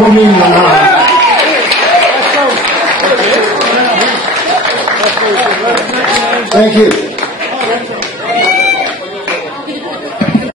me the line.